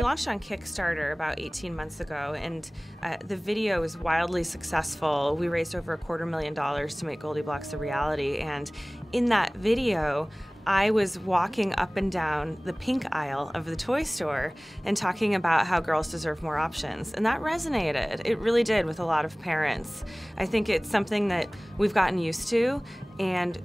We launched on Kickstarter about 18 months ago, and uh, the video was wildly successful. We raised over a quarter million dollars to make GoldieBlox a reality, and in that video, I was walking up and down the pink aisle of the toy store and talking about how girls deserve more options. And that resonated. It really did with a lot of parents. I think it's something that we've gotten used to. And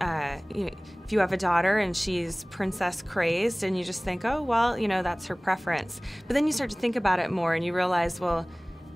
uh, you know, if you have a daughter and she's princess crazed, and you just think, oh, well, you know, that's her preference. But then you start to think about it more and you realize, well,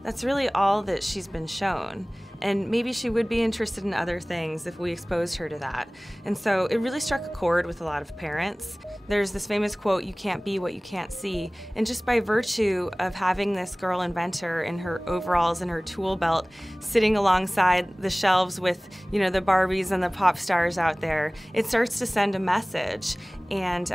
that's really all that she's been shown. And maybe she would be interested in other things if we exposed her to that. And so it really struck a chord with a lot of parents. There's this famous quote, you can't be what you can't see. And just by virtue of having this girl inventor in her overalls and her tool belt sitting alongside the shelves with, you know, the Barbies and the pop stars out there, it starts to send a message. And uh,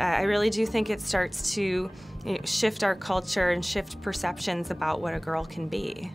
I really do think it starts to you know, shift our culture and shift perceptions about what a girl can be.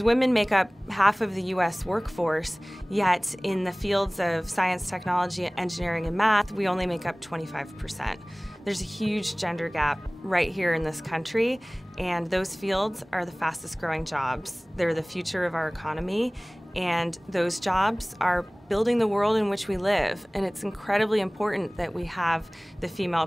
Women make up half of the US workforce, yet in the fields of science, technology, engineering, and math, we only make up 25%. There's a huge gender gap right here in this country, and those fields are the fastest growing jobs. They're the future of our economy, and those jobs are building the world in which we live, and it's incredibly important that we have the female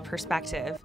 perspective.